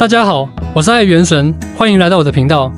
大家好，我是爱元神，欢迎来到我的频道。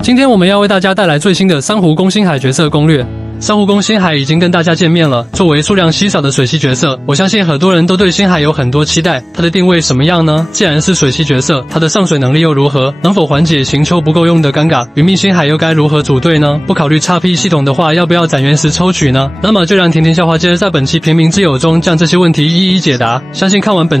今天我们要为大家带来最新的珊瑚宫心海角色攻略。珊瑚宫星海已经跟大家见面了。作为数量稀少的水系角色，我相信很多人都对星海有很多期待。它的定位什么样呢？既然是水系角色，它的上水能力又如何？能否缓解行秋不够用的尴尬？与命星海又该如何组队呢？不考虑叉 P 系统的话，要不要攒原石抽取呢？那么就让甜甜校花接着在本期平民之友中将这些问题一一解答。相信看完本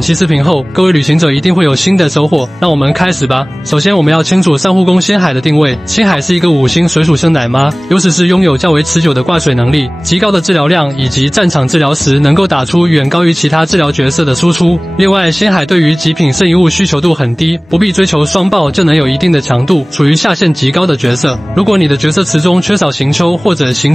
期视频后，各位旅行者一定会有新的收获。让我们开始吧。首先，我们要清楚珊瑚宫星海的定位。星海是一个五星水属性奶妈，尤其是拥有较为持久的挂水能力。极高的治疗量以及战场治疗时能够打出远高于其他治疗角色的输出。另外，星海对于极品圣遗物需求度很低，不必追求双爆就能有一定的强度，处于下限极高的角色。如果你的角色池中缺少行秋，或者行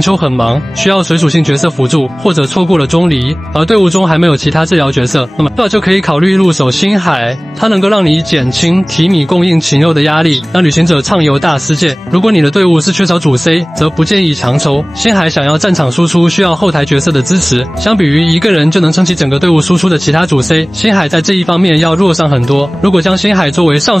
秋很忙，需要水属性角色辅助，或者错过了钟离，而队伍中还没有其他治疗角色，那么这就可以考虑入手星海，它能够让你减轻提米供应禽肉的压力，让旅行者畅游大世界。如果你的队伍是缺少主 C，则不建议强抽。星海还想要战场输。出需要后台角色的支持，相比于一个人就能撑起整个队伍输出的其他主 C，星海在这一方面要弱上很多。如果将星海作为上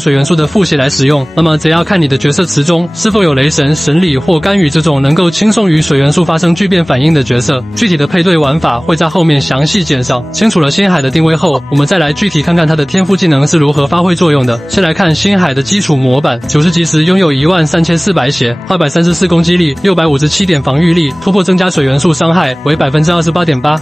水元素的复写来使用，那么则要看你的角色池中是否有雷神、神里或干预这种能够轻松与水元素发生巨变反应的角色。具体的配对玩法会在后面详细介绍。清楚了星海的定位后，我们再来具体看看它的天赋技能是如何发挥作用的。先来看星海的基础模板，九十级时拥有一万三千四百血，二百三十四攻击力，六百五十七点防御力，突破增加水元。素伤害为百分之二十八点八，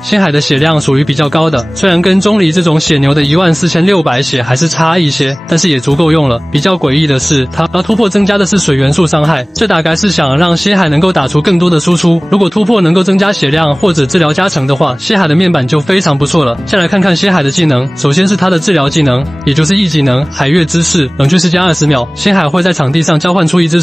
星海的血量属于比较高的，虽然跟钟离这种血牛的一万四千六百血还是差一些，但是也足够用了。比较诡异的是，它而突破增加的是水元素伤害，这大概是想让星海能够打出更多的输出。如果突破能够增加血量或者治疗加成的话，星海的面板就非常不错了。先来看看星海的技能，首先是它的治疗技能，也就是 E 技能海月之势，冷却时间二十秒，星海会在场地上交换出一只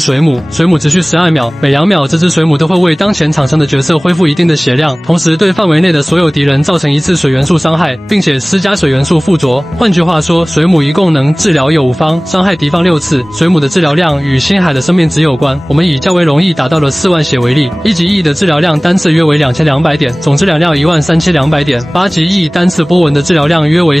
水母，水母持续十二秒，每两秒这只水母都会为当前场上的角色恢复一定的血量，同时对范围内的所有敌人造成一次水元素伤害，并且施加水元素附着。换句话说，水母一共能治疗友方，伤害敌方六次。水母的治疗量与星海的生命值有关。我们以较为容易达到的四万血为例，一级 E 的治疗量单次约为两千两百点，总治疗量一万三千两百点。八级 E 单次波纹的治疗量约为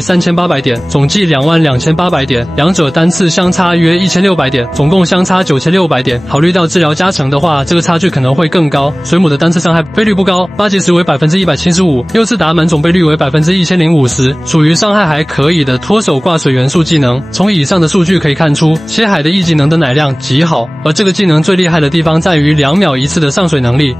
三千八百点，总计两万两千八百点。两者单次相差约一千六百点，总共相差九千六百点。考虑到治疗加成的话，这个差距可能会更高。水母的单次伤害倍率不高。八级时为百分之一百七十五，六次打满总倍率为百分之一千零五十，属于伤害还可以的脱手挂水元素技能。从以上的数据可以看出，切海的 E 技能的奶量极好，而这个技能最厉害的地方在于两秒一次的上水能力。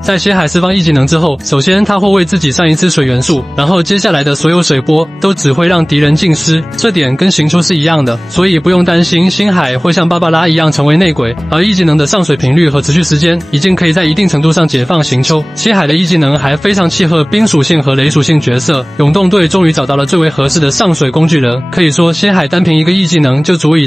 在切海释放 E 技能之后，首先他会为自己上一次水元素，然后接下来的所有水波都只会让敌人浸湿，这点跟行秋是一样的，所以不用担心星海会像芭芭拉一样成为内鬼。而 E 技能的上水频率和持续时间，已经可以在一定程度上解放行秋。切海的 E 技能。还非常契合冰属性和雷属性角色，永动队终于找到了最为合适的上水工具人。可以说，仙海单凭一个 E 技能就足以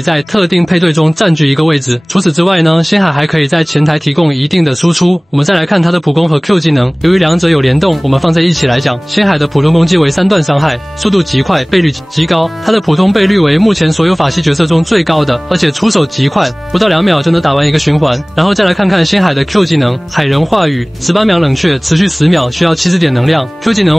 在特定配对中占据一个位置。除此之外呢，仙海还可以在前台提供一定的输出。我们再来看它的普攻和 Q 技能，由于两者有联动，我们放在一起来讲，仙海的普通攻击为三段伤害，速度极快，倍率极高。它的普通倍率为目前所有法系角色中最高的，而且出手极快，不到两秒就能打完一个循环。然后再来看看仙海的 Q 技能，海人话语，十八秒冷却，持续十秒。需要七十点能量，Q 技能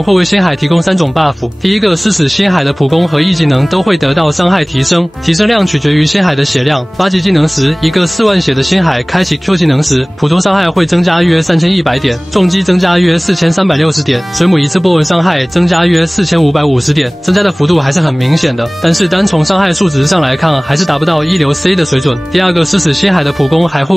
会为星海提供三种 buff。第一个是使星海的普攻和 E 技能都会得到伤害提升，提升量取决于星海的血量。八级技能时，一个四万血的星海开启 Q 技能时，普通伤害会增加约三千一百点，重击增加约四千三百六十点，水母一次波纹伤害增加约四千五百五十点，增加的幅度还是很明显的。但是单从伤害数值上来看，还是达不到一流 C 的水准。第二个是使星海的普攻还会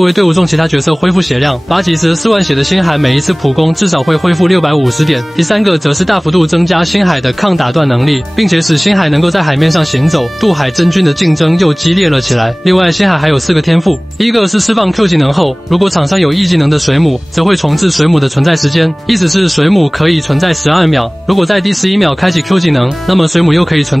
为队伍中其他角色恢复血量。八级时四万血的星海每一次普攻至少会恢复。六百五十点。第三个则是大幅度增加星海的抗打断能力，并且使星海能够在海面上行走，渡海真菌的竞争又激烈了起来。另外，星海还有四个天赋，一个是释放 Q 技能后，如果场上有 E 技能的水母，则会重置水母的存在时间，意思是水母可以存在十二秒。如果在第十一秒开启 Q 技能，那么水母又可以存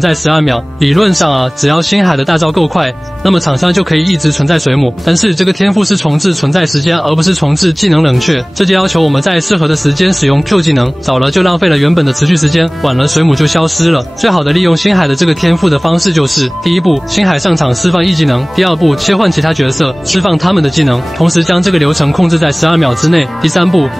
在十二秒。理论上啊，只要星海的大招够快，那么场上就可以一直存在水母。但是这个天赋是重置存在时间，而不是重置技能冷却，这就要求我们在适合的时间使用 Q 技能。早了就浪费了原本的持续时间，晚了水母就消失了。最好的利用星海的这个天赋的方式就是：第一步，星海上场释放 E 技能；第二步，切换其他角色，释放他们的技能，同时将这个流程控制在十二秒之内。第三步，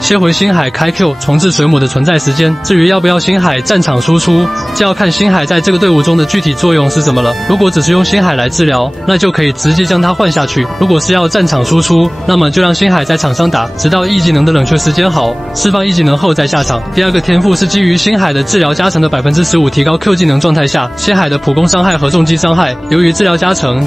切回星海开 Q，重置水母的存在时间。至于要不要星海战场输出，就要看星海在这个队伍中的具体作用是什么了。如果只是用星海来治疗，那就可以直接将它换下去；如果是要战场输出，那么就让星海在场上打，直到 E 技能的冷却时间好，释放 E 技能后再下场。第二个天赋是基于星海的治疗加成的百分之十五提高 Q 技能状态下，星海的普攻伤害和重击伤害。由于治疗加成，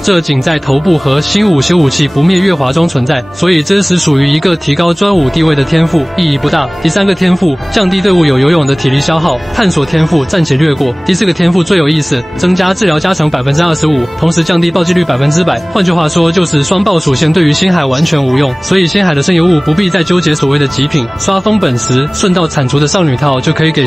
这仅在头部和新武修武器不灭月华中存在，所以真实属于一个提高专武地位的天赋，意义不大。第三个天赋降低队伍有游泳的体力消耗，探索天赋暂且略过。第四个天赋最有意思，增加治疗加成百分之二十五，同时降低暴击率百分之百。换句话说，就是双暴属性对于星海完全无用，所以星海的圣油物不必再纠结所谓的极品刷封本时顺道铲除的少女套就可以给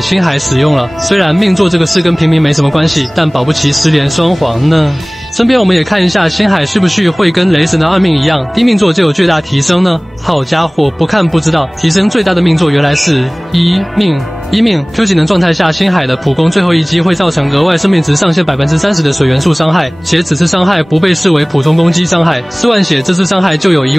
星海使用了。虽然命座这个事跟平民没什么关系，但保不齐十连双黄呢。顺便我们也看一下星海是不是会跟雷神的二命一样，低命座就有巨大提升呢？好家伙，不看不知道，提升最大的命座原来是一命。一命 Q 技能状态下，星海的普攻最后一击会造成额外生命值上限百分之三十的水元素伤害，且此次伤害不被视为普通攻击伤害。四万血这次伤害就有一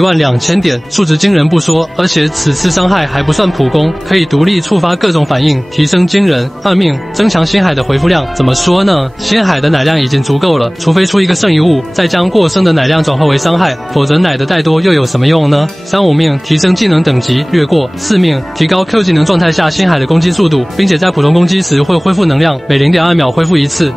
万两千点，数值惊人不说，而且此次伤害还不算普攻，可以独立触发各种反应，提升惊人。二命增强星海的回复量，怎么说呢？星海的奶量已经足够了，除非出一个圣遗物，再将过剩的奶量转化为伤害，否则奶的再多又有什么用呢？三五命提升技能等级，略过。四命提高 Q 技能状态下星海的攻击速度，并且在普通攻击时会恢复能量，每零点二秒恢复一次。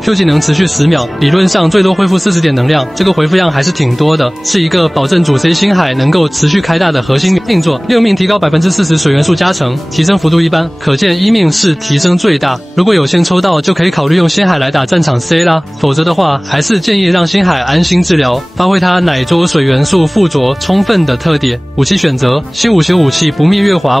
Q 技能持续十秒，理论上最多恢复四十点能量，这个回复量还是挺多的，是一个保证主 C 星海能够持续开大的核心命座。六命提高百分之四十水元素加成，提升幅度一般，可见一命是提升最大。如果有幸抽到，就可以考虑用星海来打战场 C 啦。否则的话，还是建议让星海安心治疗，发挥它奶桌水元素附着充分的特点。武器选择：新五行武器不灭月华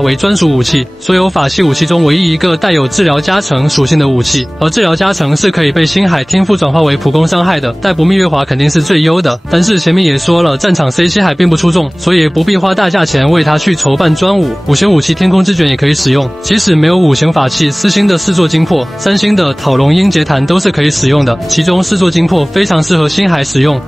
为专属武器，所有法系武器中唯一一个带有治疗加成属性的武器。而治疗加成是可以被星海天赋转化为普攻伤害的，带不灭月华肯定是最优的。但是前面也说了，战场 C 星海并不出众，所以不必花大价钱为它去筹办专武。五行武器天空之卷也可以使用，即使没有五行法器，四星的四座金魄、三星的讨龙鹰结坛都是可以使用的。其中四座金魄非常适合星海使用，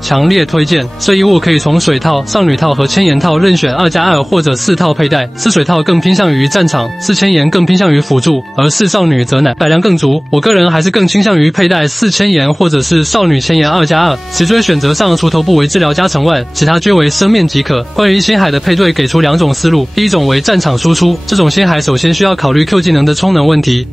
强烈推荐。这一物可以从水套、少女套和千岩套任选二加二或者四套佩戴。四水套更偏向于战场，四千岩更偏向于辅助，而四少女则奶百量更足。我个人还是更倾向于佩戴四千岩或者是少女千岩二加二。其锥选择上，除头部为治疗加成外，其他均为生面即可。关于星海的配对，给出两种思路：第一种为战场输出，这种星海首先需要考虑 Q 技能的充能问题。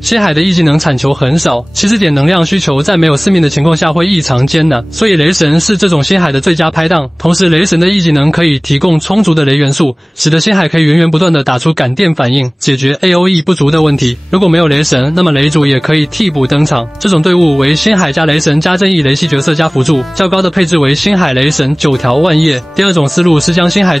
星海的 E 技能产球很少，七十点能量需求在没有四命的情况下会异常艰难，所以雷神是这种星海的最佳拍档。同时，雷神的 E 技能可以提供充足的雷元素，使得星海可以源源不断的打出感电反应，解决 A O E 不足的问题。如果没有雷神，那么雷主也可以替补登场。这种队伍为星海加雷神加正义雷系角色加辅助，较高的配置为星海雷神九条万叶。第二种思路是将星海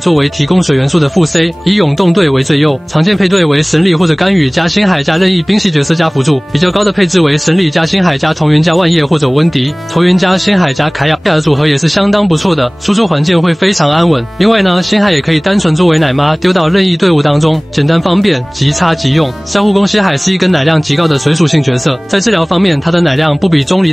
作为提供水元素的副 C，以永动队为最右，常见配对为神里或者干雨加星海加任意冰系角色加辅助，比较高的配置为神里加星海加同源加万叶或者温迪，同源加星海加凯亚，这样的组合也是相当不错的，输出环境会非常安稳。另外呢，星海也可以单纯作为奶妈丢到任意队伍当中，简单方便，即插即用。珊瑚宫星海是一根奶量极高的水属性角色，在治疗方面，它的奶量不比钟离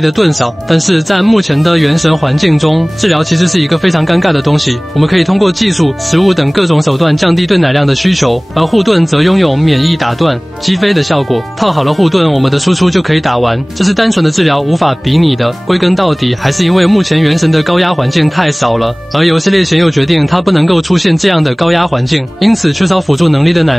的盾少，但是在目前的原神环境中，治疗其实是一个非常尴尬的东西。我们可以通过技术、食物等各种手段降低对奶量的需求，而护盾则拥有免疫打断、击飞的效果。套好了护盾，我们的输出就可以打完，这是单纯的治疗无法比拟的。归根到底，还是因为目前原神的高压环境太少了，而游戏猎前又决定它不能够出现这样的高压环境，因此缺少辅助能力的奶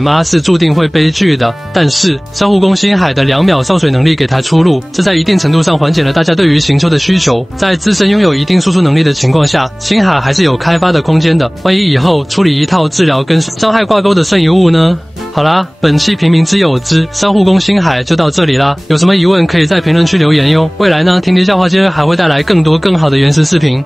妈是注定会悲剧的。但是珊瑚宫星海的两秒上水能力给他出路，这在一定程度上缓解了大家对于行车的需求。在自身拥有一定输出能力的情况下，星海还是有开发的空间的。万一以后处理一套治疗跟伤害挂钩的圣遗物呢？好啦，本期平民之友之珊瑚宫星海就到这里啦。有什么疑问可以在评论区留言哟。未来呢，天天笑话街还会带来更多更好的原始视频，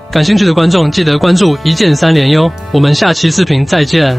感兴趣的观众记得关注一键三连哟。我们下期视频再见。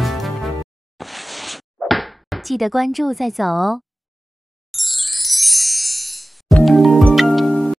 记得关注再走哦。